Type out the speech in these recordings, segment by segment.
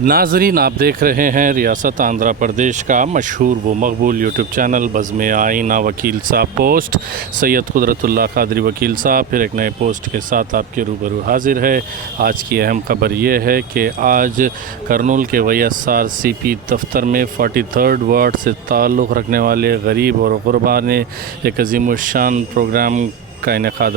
ناظرین، آپ دیکھ رہے ہیں ریاست آندھرا پردیش کا مشہور و مقبول یوٹیوب چینل بزم آئینہ وکیل صاحب پوسٹ۔ سید قدرت اللہ قادری وکیل صاحب، پھر ایک نئے پوسٹ کے ساتھ آپ کے روبرو حاضر ہے۔ آج کی اہم خبر یہ ہے کہ آج کرنول کے وی ایس آر سی پی دفتر میں فورٹی تھرڈ وارڈ سے تعلق رکھنے والے غریب اور غربا نے ایک عظیم الشان پروگرام کا انعقاد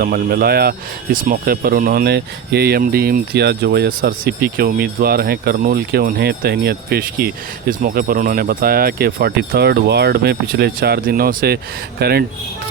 عمل میں لایا۔ اس موقع پر انہوں نے اے ایم ڈی امتیاز جو وی ایس آر سی پی کے امیدوار ہیں، کرنول کے انہیں تہنیت پیش کی۔ اس موقع پر انہوں نے بتایا کہ فورٹی تھرڈ وارڈ میں پچھلے چار دنوں سے کرنٹ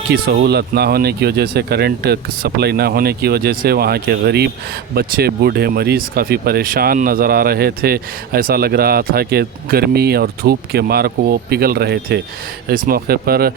کی سہولت نہ ہونے کی وجہ سے، کرنٹ سپلائی نہ ہونے کی وجہ سے وہاں کے غریب بچے، بوڑھے، مریض کافی پریشان نظر آ رہے تھے۔ ایسا لگ رہا تھا کہ گرمی اور دھوپ کے مار کو وہ پگھل رہے تھے۔ اس موقع پر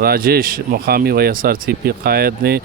راجیش مقامی وی ایس آر سی پی قائد نے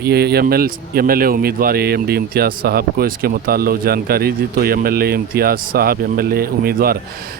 یہ ایم ایل ایم ایل اے امیدوار، اے ایم ڈی امتیاز صاحب کو اس کے متعلق جانکاری دی۔ تو ایم ایل اے امتیاز صاحب ایم ایل اے امیدوار،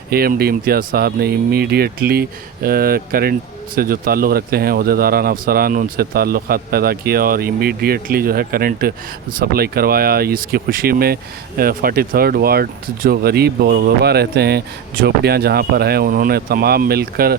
اے ایم ڈی امتیاز صاحب نے امیڈیٹلی کرنٹ سے جو تعلق رکھتے ہیں عہدیداران افسران، ان سے تعلقات پیدا کیا اور امیڈیٹلی جو ہے کرنٹ سپلائی کروایا اس کی خوشی میں۔ فورٹی تھرڈ وارڈ جو غریب اور غبا رہتے ہیں، جھوپڑیاں جہاں پر ہیں، انہوں نے تمام مل کر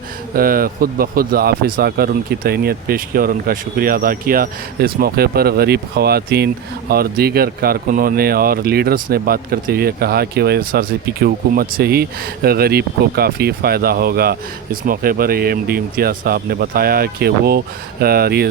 خود بخود آفس آ کر ان کی تہنیت پیش کی اور ان کا شکریہ ادا کیا۔ اس موقع پر غریب خواتین اور دیگر کارکنوں نے اور لیڈرز نے بات کرتے ہوئے کہا کہ وہ ایس آر سی پی کی حکومت سے ہی غریب کو کافی فائدہ ہوگا۔ اس موقع پر اے ایم ڈی امتیاز صاحب نے بتایا کہ وہ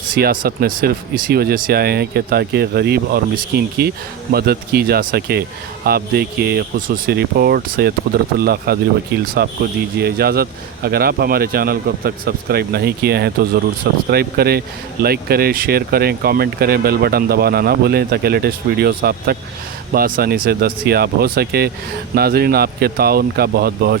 سیاست میں صرف اسی وجہ سے آئے ہیں کہ تاکہ غریب اور مسکین کی مدد کی جا سکے۔ آپ دیکھیے خصوصی رپورٹ، سید قدرت اللہ قادری وکیل صاحب کو دیجیے اجازت۔ اگر آپ ہمارے چینل کو اب تک سبسکرائب نہیں کیے ہیں تو ضرور سبسکرائب کریں، لائک کریں، شیئر کریں، کامنٹ کریں، بیل بٹن دبانا نہ بھولیں تاکہ لیٹسٹ ویڈیوز آپ تک بآسانی سے دستیاب ہو سکے۔ ناظرین، آپ کے تعاون کا بہت بہت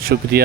شکریہ۔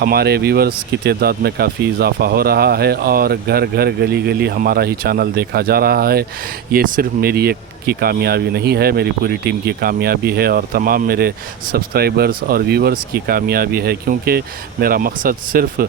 ہمارے ویورز کی تعداد میں کافی اضافہ ہو رہا ہے اور گھر گھر گلی گلی ہمارا ہی چینل دیکھا جا رہا ہے۔ یہ صرف میری ایک کی کامیابی نہیں ہے، میری پوری ٹیم کی کامیابی ہے اور تمام میرے سبسکرائبرز اور ویورز کی کامیابی ہے، کیونکہ میرا مقصد صرف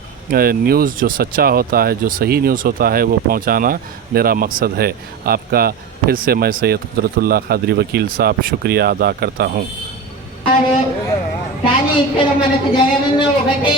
نیوز جو سچا ہوتا ہے، جو صحیح نیوز ہوتا ہے، وہ پہنچانا میرا مقصد ہے۔ آپ کا پھر سے میں سید قدرت اللہ قادری وکیل صاحب شکریہ ادا کرتا ہوں۔ కానీ ఇక్కడ మనకు జగనన్న ఒకటే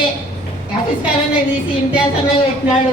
తీసి పెట్టినాడు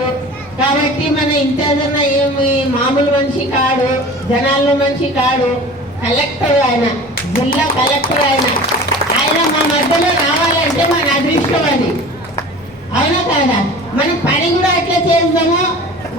కాబట్టి మన ఇంత ఏమి మామూలు మనిషి కాడు జనాల్లో మనిషి కాడు కలెక్టర్ ఆయన జిల్లా కలెక్టర్ ఆయన. ఆయన మా మధ్యలో రావాలంటే మన అదృష్టం అది. అవునా కాదా? మనం పని కూడా ఎట్లా చేద్దామో.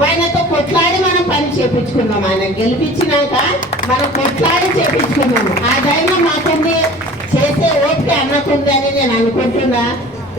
ఆయనతో కొట్లాడి మనం పని చేపించుకున్నాం ఆయన గెలిపించినాక మనం కొట్లాడి చేపించుకున్నాము ఆ ధైర్యం మాకుంది. చేసే ఓపిక అన్నకుంది అని నేను అనుకుంటున్నా.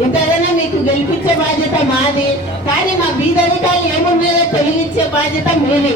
ఇంతదైనా మీకు గెలిపించే బాధ్యత మాది కానీ మా బీదరికాలు ఏమున్నాయో తొలగించే బాధ్యత మీది.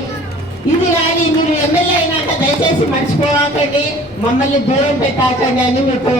ఇది కానీ మీరు ఎమ్మెల్యే అయినాక దయచేసి మర్చిపోకండి మమ్మల్ని దూరం పెట్టాకండి అని మీకు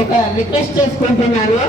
ఒక రిక్వెస్ట్ చేసుకుంటున్నాను.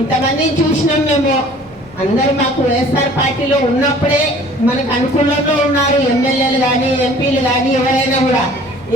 ఇంతమందిని చూసినాం మేము. అందరూ మాకు వైఎస్ఆర్ పార్టీలో ఉన్నప్పుడే మనకు అనుకూలంగా ఉన్నారు ఎమ్మెల్యేలు కానీ ఎంపీలు కానీ ఎవరైనా కూడా.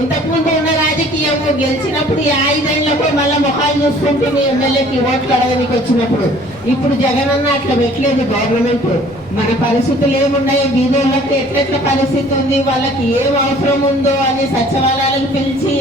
ఇంతకుముందు ఉన్న రాజకీయము గెలిచినప్పుడు ఈ ఐదేళ్ళకు మళ్ళీ ముఖాలు చూసుకుంటూ మీ ఎమ్మెల్యేకి ఓట్లు అడగడానికి వచ్చినప్పుడు ఇప్పుడు జగన్ అన్న అట్లా పెట్టలేదు గవర్నమెంట్ మన పరిస్థితులు ఏమున్నాయో బీదోళ్ళకి ఎట్లెట్ల పరిస్థితి ఉంది వాళ్ళకి ఏం అవసరం ఉందో అని సచివాలయాలకు పిలిచి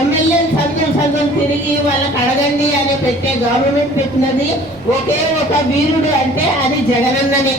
ఎమ్మెల్యే సందులు సందులు తిరిగి వాళ్ళకి అడగండి అని పెట్టే గవర్నమెంట్ పెట్టినది ఒకే ఒక వీరుడు అంటే అది జగనన్ననే.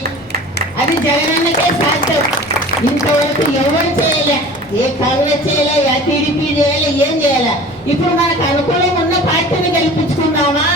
అది జగనన్నకే సాధ్యం. ఇంతవరకు ఎవరు చేయలే. ఏ కాంగ్రెస్ చేయలే? ఏ టీడీపీ చేయలే? ఏం చేయలే? ఇప్పుడు మనకు అనుకూలంగా ఉన్న పార్టీని గెలిపించుకున్నామా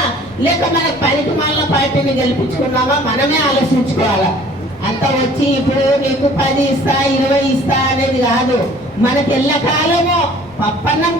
లేక మనకు పనికి మళ్ళీ పార్టీని గెలిపించుకున్నామా మనమే ఆలోచించుకోవాలా. అంత వచ్చి ఇప్పుడు నీకు పది ఇస్తా ఇరవై ఇస్తా అనేది కాదు. మనకి ఎల్లకాలము పప్పన్నం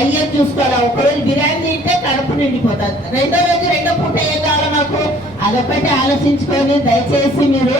అయ్యే చూసుకోవాలి? ఒకరోజు బిర్యానీ తింటే కడుపు నిండిపోతుంది. రెండో రోజు రెండో పూట ఏం కావాలి మాకు? అదొకటి ఆలోచించుకొని దయచేసి మీరు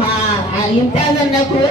మా ఇంటాజ్ అన్నకు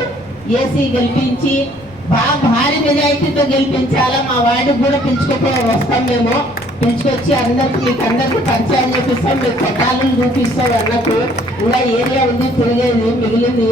ఏసీ గెలిపించి బాగా భారీ మెజారిటీతో గెలిపించాలా? మా వాడికి కూడా పిలుచుకోపో వస్తాం మేము. పిలుచుకొచ్చి అందరికి మీకు అందరికి పరిచయం చేపిస్తాం. మీకు పట్టాలు చూపిస్తాం అన్నకు ఇంకా ఏరియా ఉంది తిరిగేది మిగిలింది.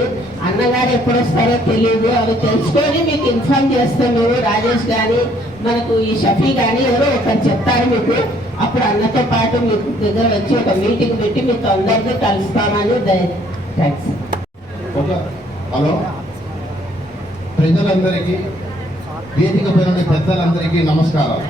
అన్నగారు ఎప్పుడు వస్తారో తెలియదు అవి తెలుసుకొని మీకు ఇన్ఫార్మ్ చేస్తాం మేము. రాజేష్ కానీ మనకు ఈ షఫీ కానీ ఎవరో ఒకరు చెప్తారు మీకు. అప్పుడు అన్నతో పాటు మీకు దగ్గర వచ్చి ఒక మీటింగ్ పెట్టి మీకు అందరితో కలుస్తామని థ్యాంక్స్. హలో. ప్రజలందరికీ వేదిక పైన పెద్దలందరికీ నమస్కారం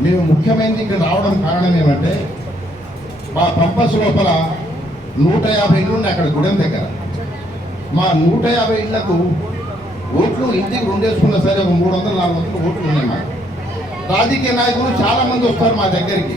మేము ముఖ్యమైనది ఇక్కడ రావడం కారణం ఏమంటే మా పంపస్ లోపల నూట యాభై ఇళ్ళు ఉన్నాయి అక్కడ గుడెం దగ్గర. మా నూట యాభై ఇళ్ళకు ఓట్లు ఇంటికి రెండేసుకున్నా సరే ఒక మూడు వందలు నాలుగు వందలు ఓట్లు ఉన్నాయి మాకు. రాజకీయ నాయకులు చాలా మంది వస్తారు మా దగ్గరికి.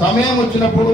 సమయం వచ్చినప్పుడు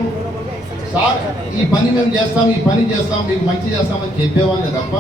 సార్ ఈ పని మేము చేస్తాం ఈ పని చేస్తాం మీకు మంచి చేస్తామని చెప్పేవాళ్ళే తప్ప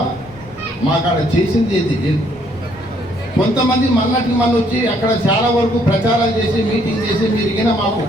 మాకు అక్కడ చేసింది ఏది? లేదు కొంతమంది మన్నటికి మన వచ్చి అక్కడ చాలా వరకు ప్రచారాలు చేసి మీటింగ్ చేసి మీరు మాకు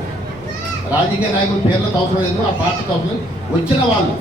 రాజకీయ నాయకుల పేర్లతో అవసరం లేదు ఆ పార్టీకి అవసరం వచ్చిన వాళ్ళు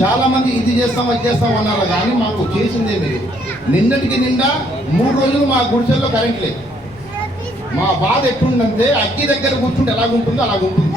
చాలామంది ఇది చేస్తాం అది చేస్తాం అన్నారు కానీ మాకు చేసిందే మీరు నిన్నటికి నిండా మూడు రోజులు మా గుడిసెల్లో కరెంట్ లేదు. మా బాధ ఎట్లుందంటే అగ్గి దగ్గర కూర్చుంటే ఎలాగుంటుందో అలాగుంటుంది.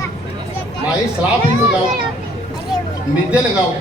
మా ఈ స్లాబ్ కావు మిద్దెలు కావు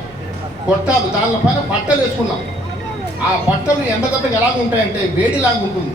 కొట్టాలు దానిపైన బట్టలు వేసుకున్నాం. ఆ బట్టలు ఎండదెబ్బకి ఎలాగ ఉంటాయంటే వేడిలాగా ఉంటుంది.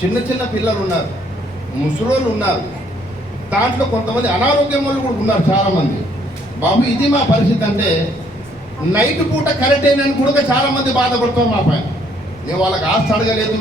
చిన్న చిన్న పిల్లలు ఉన్నారు ముసలోళ్ళు ఉన్నారు. దాంట్లో కొంతమంది అనారోగ్యం వాళ్ళు కూడా ఉన్నారు చాలామంది. బాబు ఇది మా పరిస్థితి అంటే నైట్ పూట కరెక్ట్ అయినని కూడా చాలామంది బాధపడుతాం బాధపడతాం మా పైన. మేము వాళ్ళకి ఆస్తి అడగలేదు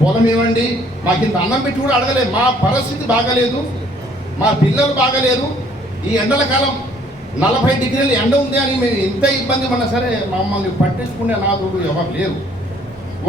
పొలం ఇవ్వండి మాకు ఇంత అన్నం పెట్టి కూడా అడగలేదు. మా పరిస్థితి బాగలేదు మా పిల్లలు బాగలేరు ఈ ఎండల కాలం నలభై డిగ్రీలు ఎండ ఉంది అని మేము ఎంత ఇబ్బంది పడినా సరే మమ్మల్ని పట్టించుకునే నాదుడు ఎవరు లేరు.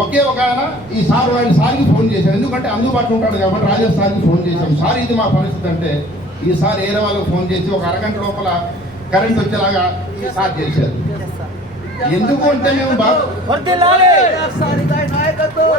ఒకే ఒక ఆయన ఈ సార్ ఆయన సార్కి ఫోన్ చేశారు. ఎందుకంటే అందుబాటులో ఉంటాడు కాబట్టి రాజేష్ సార్కి ఫోన్ చేశాం. సార్ ఇది మా పరిస్థితి అంటే ఈ సార్ ఏరే వాళ్ళకి ఫోన్ చేసి ఒక అరగంట లోపల కరెంట్ వచ్చేలాగా ఈ సార్ చేశారు. ఎందుకు అంటే మేము నాయకత్వం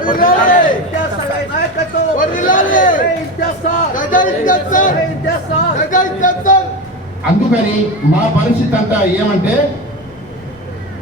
అందుకని మా పరిస్థితి అంతా ఏమంటే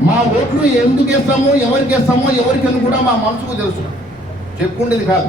మా ఓట్లు ఎందుకు వేస్తామో ఎవరికి వేస్తామో ఎవరికని కూడా మా మనసుకు తెలుసు. చెప్పుకుండేది కాదు.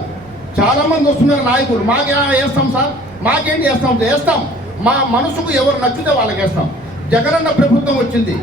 చాలా మంది వస్తున్నారు నాయకులు మాకే వేస్తాం సార్? మాకేంటి వేస్తాం? వేస్తాం. మా మనసుకు ఎవరు నచ్చితే వాళ్ళకి వేస్తాం. జగనన్న ప్రభుత్వం వచ్చింది.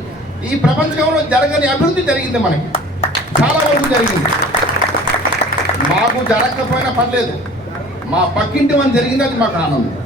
ఈ ప్రపంచంలో జరగని అభివృద్ధి జరిగింది మనకి. చాలా వరకు జరిగింది. మాకు జరగకపోయినా పర్లేదు. మా పక్కింటి మన జరిగింది అది మాకు ఆనందం.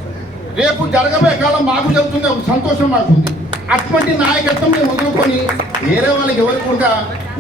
రేపు జరగబోయే కాలం మాకు చెబుతుంది ఒక సంతోషం మాకు ఉంది అటువంటి నాయకత్వం మేము వదులుకొని వేరే వాళ్ళకి ఎవరికి కూడా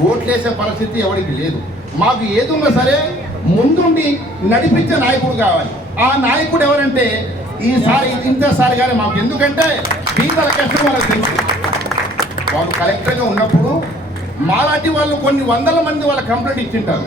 ఓట్లేసే పరిస్థితి ఎవరికి లేదు. మాకు ఏదున్నా సరే ముందుండి నడిపించే నాయకుడు కావాలి. ఆ నాయకుడు ఎవరంటే ఈసారి ఇంతసారి కానీ మాకు ఎందుకంటే బీదల కష్టం వాళ్ళకి తెలుసు. వాళ్ళు కలెక్టర్గా ఉన్నప్పుడు మాలాంటి వాళ్ళు కొన్ని వందల మంది వాళ్ళ కంప్లైంట్ ఇచ్చింటారు.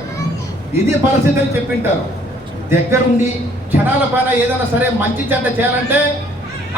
ఇది పరిస్థితి అని చెప్పింటారు. దగ్గరుండి క్షణాల పైన ఏదైనా సరే మంచి చెడ్డ చేయాలంటే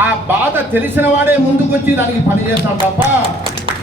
ఆ బాధ తెలిసిన వాడే ముందుకొచ్చి దానికి పని చేస్తాం తప్ప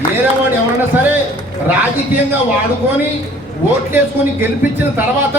వేరే వాడు ఎవరైనా సరే రాజకీయంగా వాడుకొని ఓట్లేసుకొని గెలిపించిన తర్వాత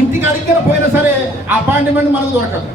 ఇంటికి అడిగిన పోయినా సరే అపాయింట్మెంట్ మనకు దొరకదు.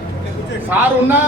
సార్ ఉన్నా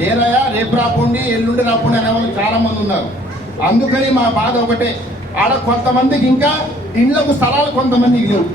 లేరయా రేపు రాకుండా ఎల్లుండి రాకుండా అనే వాళ్ళు ఉన్నారు. అందుకని మా బాధ ఒకటే. ఆడ కొంతమందికి ఇంకా ఇళ్ళకు స్థలాలు కొంతమందికి లేవు.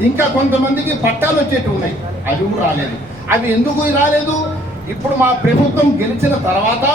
ఇంకా కొంతమందికి పట్టాలు వచ్చేట్టు ఉన్నాయి. అవి కూడా రాలేదు. అవి ఎందుకు రాలేదు? ఇప్పుడు మా ప్రభుత్వం గెలిచిన తర్వాత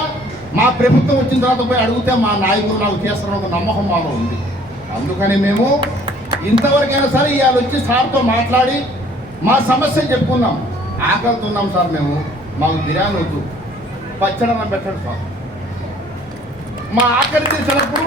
మా ప్రభుత్వం వచ్చిన తర్వాత పోయి అడిగితే మా నాయకులు నాకు చేస్తున్న ఒక నమ్మకం మాలో ఉంది. అందుకని మేము ఇంతవరకైనా సరే ఇవాళ వచ్చి సార్తో మాట్లాడి మా సమస్య చెప్పుకున్నాం ఆకలితున్నాం సార్ మేము. మాకు బిర్యానీ వద్దు. పచ్చడన పెట్టండి సార్. మా ఆకలి తీసినప్పుడు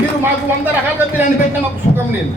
మీరు మాకు వంద రకాలుగా బిర్యానీ పెట్టిన మాకు సుఖం లేదు.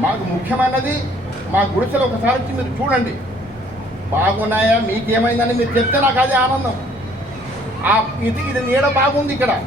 మాకు ముఖ్యమైనది మా గుడిసెలు ఒకసారి వచ్చి మీరు చూడండి. బాగున్నాయా మీకేమైందని మీరు చెప్తే నాకు అదే ఆనందం. ఆ ఇది ఇది నీడ బాగుంది ఇక్కడ.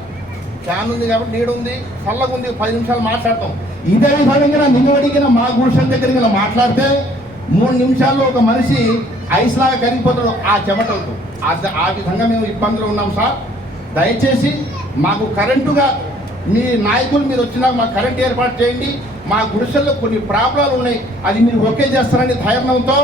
ఫ్యాన్ ఉంది కాబట్టి నీడ ఉంది చల్లగా ఉంది పది నిమిషాలు మాట్లాడతాం. ఇదే విధంగా నిన్ను అడిగిన మా గుడిసెల దగ్గరికి ఇలా మాట్లాడితే మూడు నిమిషాల్లో ఒక మనిషి ఐస్ లాగా కరిగిపోతాడు ఆ చెమటలతో. ఆ- ఆ విధంగా మేము ఇబ్బందులు ఉన్నాం సార్. దయచేసి మాకు కరెంటుగా మీ నాయకులు మీరు వచ్చినాక మాకు కరెంట్ ఏర్పాటు చేయండి. మా గుడిసెల్లో కొన్ని ప్రాబ్లాలు ఉన్నాయి. అది మీరు ఓకే చేస్తారని ధైర్యంతో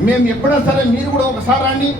మేము ఎప్పుడైనా సరే మీరు కూడా ఒకసారి రండి.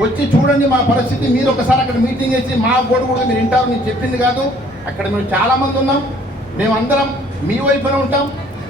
వచ్చి చూడండి మా పరిస్థితి. మీరు ఒకసారి అక్కడ మీటింగ్ చేసి మా గోడు కూడా మీరు వింటారు. నేను చెప్పింది కాదు. అక్కడ మేము చాలా మంది ఉన్నాం మేమందరం మీ వైపున ఉంటాం.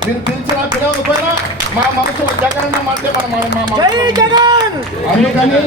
మీరు పిలిచినా పిలవకపోయినా మా మనసులో జగనన్న అంటే మన మన- మా జై మనసులో ఉంది. జగన్! అందుకని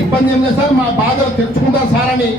ఇబ్బంది ఏం లేదు సార్. మా బాధలు తెచ్చుకుంటారు సార్ అని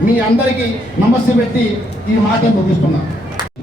మీ అందరికీ నమస్తే పెట్టి ఈ మాట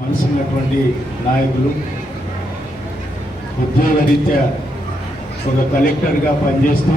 ముగిస్తున్నా మనసున్నటువంటి నాయకులు ఉద్యోగరీత్యా ఒక కలెక్టర్గా పనిచేస్తూ.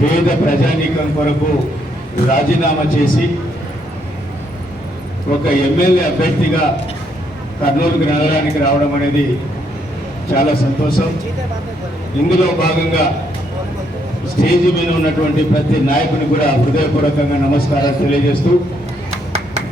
పేద ప్రజానీకం కొరకు రాజీనామా చేసి ఒక ఎమ్మెల్యే అభ్యర్థిగా కర్నూలుకు నగరానికి రావడం అనేది చాలా సంతోషం ఇందులో భాగంగా స్టేజ్ మీద ఉన్నటువంటి ప్రతి నాయకుని కూడా హృదయపూర్వకంగా నమస్కారాలు తెలియజేస్తూ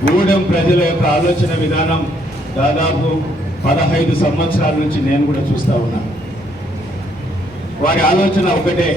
గూడెం ప్రజల యొక్క ఆలోచన విధానం దాదాపు పదహైదు సంవత్సరాల నుంచి నేను కూడా చూస్తా ఉన్నా. వారి ఆలోచన ఒకటే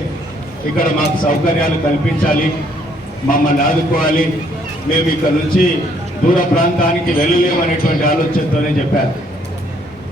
ఇక్కడ మాకు సౌకర్యాలు కల్పించాలి మమ్మల్ని ఆదుకోవాలి మేము ఇక్కడ నుంచి దూర ప్రాంతానికి వెళ్ళలేమనేటువంటి ఆలోచనతోనే చెప్పారు.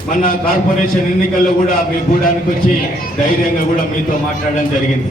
మొన్న కార్పొరేషన్ ఎన్నికల్లో కూడా మీ గూడానికి వచ్చి ధైర్యంగా కూడా మీతో మాట్లాడడం జరిగింది.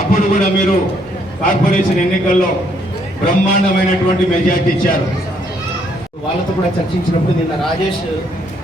అప్పుడు కూడా మీరు కార్పొరేషన్ ఎన్నికల్లో బ్రహ్మాండమైనటువంటి మెజార్టీ ఇచ్చారు. వాళ్ళతో కూడా చర్చించినప్పుడు నిన్న రాజేష్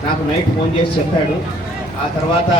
నాకు నైట్ ఫోన్ చేసి చెప్పాడు. ఆ తర్వాత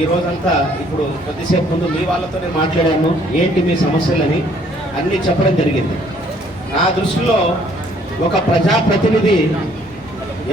ఈ రోజంతా ఇప్పుడు కొద్దిసేపు ముందు మీ వాళ్ళతోనే మాట్లాడాను. ఏంటి మీ సమస్యలని అన్నీ చెప్పడం జరిగింది. నా దృష్టిలో ఒక ప్రజాప్రతినిధి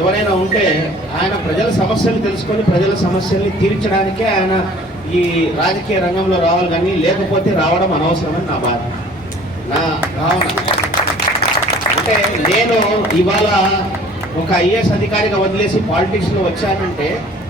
ఎవరైనా ఉంటే ఆయన ప్రజల సమస్యలు తెలుసుకొని ప్రజల సమస్యల్ని తీర్చడానికే ఆయన ఈ రాజకీయ రంగంలో రావాలి కానీ లేకపోతే రావడం అనవసరమని నా బాధ. నా భావన. అంటే నేను ఇవాళ ఒక ఐఏఎస్ అధికారిగా వదిలేసి పాలిటిక్స్లో వచ్చానంటే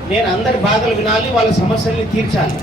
నేను అందరి బాధలు వినాలి వాళ్ళ సమస్యల్ని తీర్చాలి.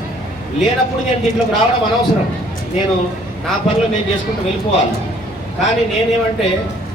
లేనప్పుడు నేను దీంట్లోకి రావడం అనవసరం. నేను నా పనులు నేను చేసుకుంటూ వెళ్ళిపోవాలి. కానీ నేనేమంటే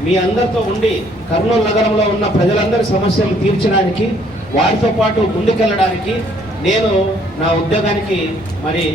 మీ అందరితో ఉండి కర్నూలు నగరంలో ఉన్న ప్రజలందరి సమస్యలు తీర్చడానికి వారితో పాటు ముందుకెళ్ళడానికి నేను నా ఉద్యోగానికి మరి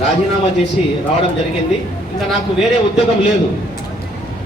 రాజీనామా చేసి రావడం జరిగింది. ఇంకా నాకు వేరే ఉద్యోగం లేదు.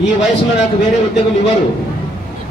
ఈ వయసులో నాకు వేరే ఉద్యోగం ఇవ్వరు.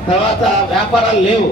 తర్వాత వ్యాపారాలు లేవు.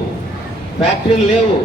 ఫ్యాక్టరీలు లేవు.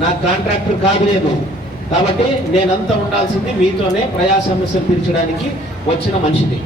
నాకు కాంట్రాక్టర్ కాదు నేను కాబట్టి నేనంతా ఉండాల్సింది మీతోనే ప్రజా సమస్యలు తీర్చడానికి వచ్చిన మనిషిని.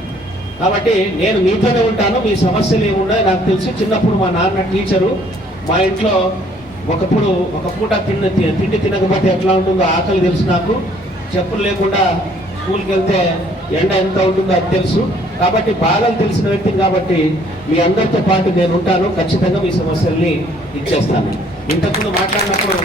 కాబట్టి నేను మీతోనే ఉంటాను మీ సమస్యలు ఏమున్నాయో నాకు తెలిసి. చిన్నప్పుడు మా నాన్న టీచరు మా ఇంట్లో ఒకప్పుడు ఒక పూట తిన్న తిండి తినకపోతే ఎట్లా ఉంటుందో ఆకలి తెలుసు నాకు. చెప్పులు లేకుండా స్కూల్కి వెళ్తే ఎండ ఎంత ఉంటుందో అది తెలుసు. కాబట్టి బాధలు తెలిసిన వ్యక్తిని కాబట్టి మీ అందరితో పాటు నేను ఉంటాను ఖచ్చితంగా మీ సమస్యల్ని ఇచ్చేస్తాను. ఇంతకుముందు మాట్లాడినప్పుడు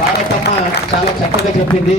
భారతమ్మ చాలా చక్కగా చెప్పింది.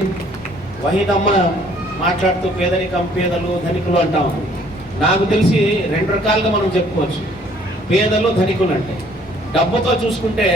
వహీదమ్మ మాట్లాడుతూ పేదరికం పేదలు ధనికులు అంటాం. నాకు తెలిసి రెండు రకాలుగా మనం చెప్పుకోవచ్చు. పేదలు ధనికులు అంటే డబ్బుతో చూసుకుంటే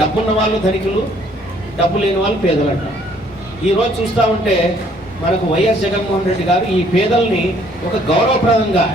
డబ్బున్న వాళ్ళు ధనికులు డబ్బు లేని వాళ్ళు పేదలు అంటారు ఈరోజు చూస్తూ ఉంటే మనకు వైఎస్ జగన్మోహన్ రెడ్డి గారు ఈ పేదల్ని ఒక గౌరవప్రదంగా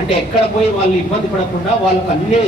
అంటే ఎక్కడ పోయి వాళ్ళు ఇబ్బంది పడకుండా వాళ్ళకు అన్ని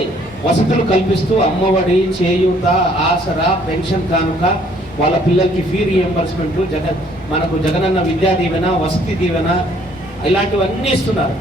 వసతులు కల్పిస్తూ అమ్మఒడి చేయూత ఆసరా పెన్షన్ కానుక వాళ్ళ పిల్లలకి ఫీ రియంబర్స్మెంట్ జగన్ మనకు జగనన్న విద్యా దీవెన వసతి దీవెన ఇలాంటివన్నీ ఇస్తున్నారు.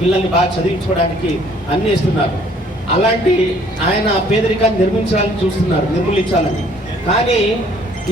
పిల్లల్ని బాగా చదివించుకోవడానికి అన్నీ ఇస్తున్నారు. అలాంటి ఆయన పేదరికాన్ని నిర్మించాలని చూస్తున్నారు నిర్మూలించాలని. కానీ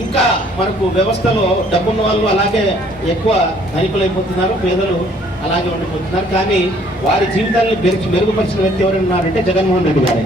ఇంకా మనకు వ్యవస్థలో డబ్బున్న వాళ్ళు అలాగే ఎక్కువ ధనికులైపోతున్నారు పేదలు అలాగే ఉండిపోతున్నారు. కానీ వారి జీవితాన్ని మెరుగు మెరుగుపరిచిన వ్యక్తి ఎవరున్నారంటే జగన్మోహన్ రెడ్డి గారే.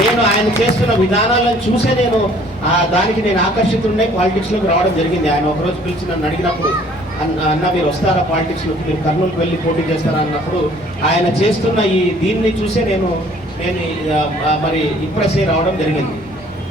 నేను ఆయన చేస్తున్న విధానాలను చూసే నేను ఆ దానికి నేను ఆకర్షితుండే పాలిటిక్స్లోకి రావడం జరిగింది. ఆయన ఒకరోజు పిలిచి నన్ను అడిగినప్పుడు అన్న అన్న మీరు వస్తారా పాలిటిక్స్లోకి మీరు కర్నూలుకి వెళ్ళి పోటీ చేస్తారా అన్నప్పుడు ఆయన చేస్తున్న ఈ దీన్ని చూసే నేను నేను మరి ఇంప్రెస్ అయ్యి రావడం జరిగింది.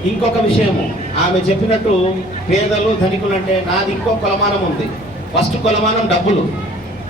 ఇంకొక విషయము. ఆమె చెప్పినట్టు పేదలు ధనికులు అంటే నాది ఇంకో కొలమానం ఉంది. ఫస్ట్ కొలమానం డబ్బులు.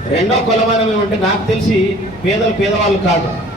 రెండో కొలమానం ఏమంటే నాకు తెలిసి పేదలు పేదవాళ్ళు కాదు.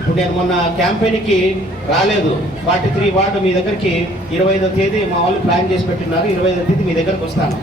ఇప్పుడు నేను మొన్న క్యాంపెయిన్కి రాలేదు. ఫార్టీ త్రీ వార్డు మీ దగ్గరికి ఇరవై ఐదో తేదీ మా వాళ్ళు ప్లాన్ చేసి పెట్టినారు. ఇరవై ఐదో తేదీ మీ దగ్గరకు వస్తాను.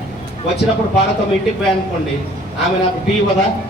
వచ్చినప్పుడు పార్వతమ్మ ఇంటికి పోయి అనుకోండి. ఆమె నాకు టీ ఇవ్వదా?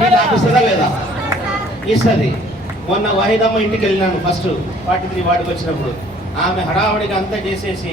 నాకు ఇస్తుందా లేదా? ఇస్తుంది. మొన్న వాహిదమ్మ ఇంటికి వెళ్ళినాను ఫస్ట్ ఫార్టీ త్రీ వచ్చినప్పుడు. ఆమె హడావడిగా అంతా చేసేసి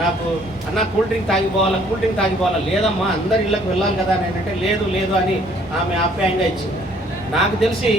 నాకు అన్న కూల్ డ్రింక్ తాగిపోవాలా కూల్ డ్రింక్ తాగిపోవాలా? లేదమ్మా అందరి ఇళ్ళకి వెళ్ళాలి కదా అని అంటే లేదు లేదు అని ఆమె ఆప్యాయంగా ఇచ్చింది. నాకు తెలిసి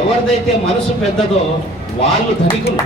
ఎవరిదైతే మనసు పెద్దదో వాళ్ళు ధనికులు.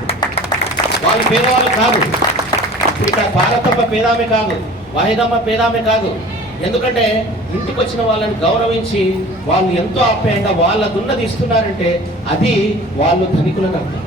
వాళ్ళు పేదవాళ్ళు కాదు. ఇక్కడ భారతమ్మ పేదామే కాదు వాహిదమ్మ పేదామే కాదు. ఎందుకంటే ఇంటికి వచ్చిన వాళ్ళని గౌరవించి వాళ్ళు ఎంతో ఆప్యాయంగా వాళ్ళదున్నది ఇస్తున్నారంటే అది వాళ్ళు ధనికులకు అర్థం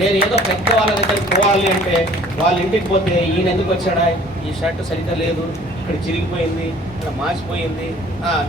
నేను ఏదో పెద్ద వాళ్ళ దగ్గరికి పోవాలి అంటే వాళ్ళ ఇంటికి పోతే ఈయన ఎందుకు వచ్చాడా? ఈ షర్ట్ సరిగ్గా లేదు ఇక్కడ చిరిగిపోయింది ఇక్కడ మార్చిపోయింది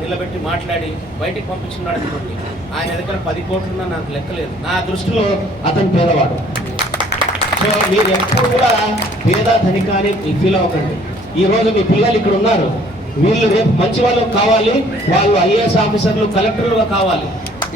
నిలబెట్టి మాట్లాడి బయటికి పంపించున్నాడు అనుకోండి. ఆయన దగ్గర పది కోట్లున్నా నాకు లెక్కలేదు నా దృష్టిలో అతను పేదవాడు. సో మీరు ఎప్పుడు కూడా పేద ధనిక ఫీల్ అవ్వకండి. ఈ రోజు మీ పిల్లలు ఇక్కడ ఉన్నారు వీళ్ళు రేపు మంచి వాళ్ళు కావాలి వాళ్ళు ఐఏఎస్ ఆఫీసర్లు కలెక్టర్లుగా కావాలి.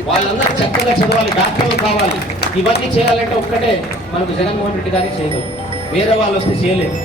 వాళ్ళందరూ చక్కగా చదవాలి డాక్టర్లు కావాలి. ఇవన్నీ చేయాలంటే ఒక్కటే మనకు జగన్మోహన్ రెడ్డి గారే చేయగలరు వేరే వాళ్ళు వస్తే చేయలేదు.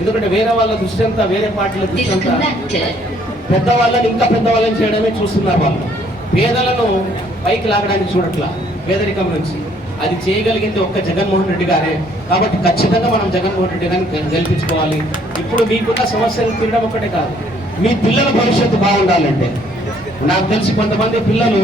ఎందుకంటే వేరే వాళ్ళ దృష్టి అంతా వేరే పార్టీల దృష్టి అంతా పెద్దవాళ్ళని ఇంకా పెద్దవాళ్ళని చేయడమే చూస్తున్నారు వాళ్ళు. పేదలను పైకి లాగడానికి చూడట్లా పేదరికం నుంచి. అది చేయగలిగింది ఒక్క జగన్మోహన్ రెడ్డి గారే. కాబట్టి ఖచ్చితంగా మనం జగన్మోహన్ రెడ్డి గారిని గెలిపించుకోవాలి. ఇప్పుడు మీకున్న సమస్యలు తీరడం ఒక్కటే కాదు. మీ పిల్లల భవిష్యత్తు బాగుండాలంటే. నాకు తెలిసి కొంతమంది పిల్లలు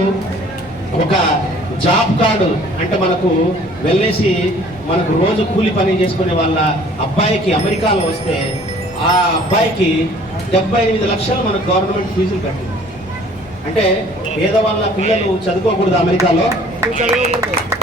ఒక జాబ్ కార్డు అంటే మనకు వెళ్ళేసి మనకు రోజు కూలి పని చేసుకునే వాళ్ళ అబ్బాయికి అమెరికాలో వస్తే ఆ అబ్బాయికి డెబ్బై ఎనిమిది లక్షలు మనకు గవర్నమెంట్ ఫీజులు కట్టింది. అంటే పేదవాళ్ళ పిల్లలు చదువుకోకూడదు అమెరికాలో.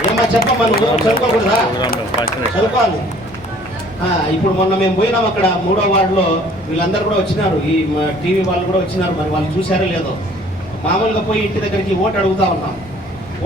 ఏమా చెప్పమ్మా నువ్వు? చదువుకోకూడదా? చదువుకోవాలి. ఇప్పుడు మొన్న మేము పోయినాం అక్కడ మూడో వార్డులో వీళ్ళందరూ కూడా వచ్చినారు. ఈ టీవీ వాళ్ళు కూడా వచ్చినారు. మరి వాళ్ళు చూసారో లేదో. మామూలుగా పోయి ఇంటి దగ్గరికి ఓటు అడుగుతా ఉన్నాం.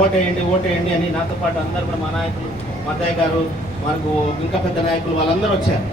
ఓటేయండి ఓటేయండి అని నాతో పాటు అందరు కూడా మా నాయకులు మద్దయ్య గారు మనకు ఇంకా పెద్ద నాయకులు వాళ్ళందరూ వచ్చారు.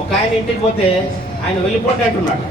ఒక ఆయన ఇంటికి పోతే ఆయన వెళ్ళిపోతే అంటున్నాడు.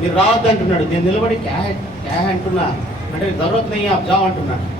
మీరు రావద్దు అంటున్నాడు. నేను నిలబడి క్యా క్యా అంటున్నా? అంటే జరూరత్ నయ్యి జాబ్ అంటున్నాడు.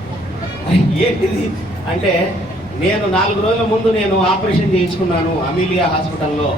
ఏంటిది? అంటే నేను నాలుగు రోజుల ముందు నేను ఆపరేషన్ చేయించుకున్నాను అమీలియా హాస్పిటల్లో.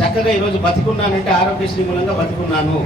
చక్కగా ఈరోజు బతికున్నానంటే ఆరోగ్యశ్రీ మూలంగా బతుకున్నాను.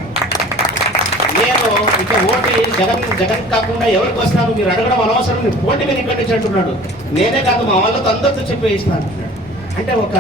నేను ఇక ఓటు జగన్ జగన్ కాకుండా ఎవరికి వస్తాను? మీరు అడగడం అనవసరం. మీరు పోటీ మీద ఇక్కడి నుంచి అంటున్నాడు. నేనే కాదు మా వాళ్ళతో అందరితో చెప్పేస్తాను అంటున్నాడు. అంటే ఒక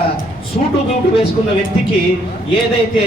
సూటు బూటు వేసుకున్న వ్యక్తికి ఏదైతే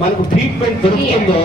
మనకు ట్రీట్మెంట్ దొరుకుతుందో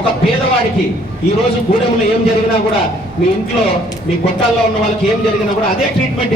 ఒక పేదవాడికి ఈ రోజు గూడెంలో ఏం జరిగినా కూడా మీ ఇంట్లో మీ కొట్టాల్లో ఉన్న వాళ్ళకి ఏం జరిగినా కూడా అదే ట్రీట్మెంట్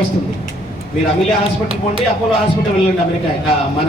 వస్తుంది. మీరు అమిలే హాస్పిటల్ పోండి అపోలో హాస్పిటల్ వెళ్ళండి అమెరికా మన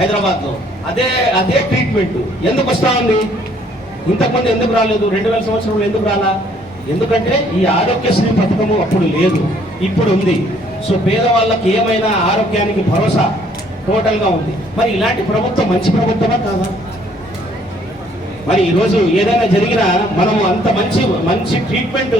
హైదరాబాద్లో. అదే అదే ట్రీట్మెంట్ ఎందుకు వస్తా ఉంది? ఇంతకుముందు ఎందుకు రాలేదు? రెండు వేల సంవత్సరంలో ఎందుకు రాలా? ఎందుకంటే ఈ ఆరోగ్యశ్రీ పథకము అప్పుడు లేదు ఇప్పుడు ఉంది. సో పేదవాళ్ళకి ఏమైనా ఆరోగ్యానికి భరోసా టోటల్గా ఉంది. మరి ఇలాంటి ప్రభుత్వం మంచి ప్రభుత్వమా కాదా? మరి ఈరోజు ఏదైనా జరిగినా మనము అంత మంచి మంచి ట్రీట్మెంట్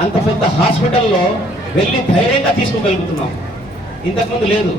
అంత పెద్ద హాస్పిటల్లో వెళ్ళి ధైర్యంగా తీసుకోగలుగుతున్నాం. ఇంతకుముందు లేదు.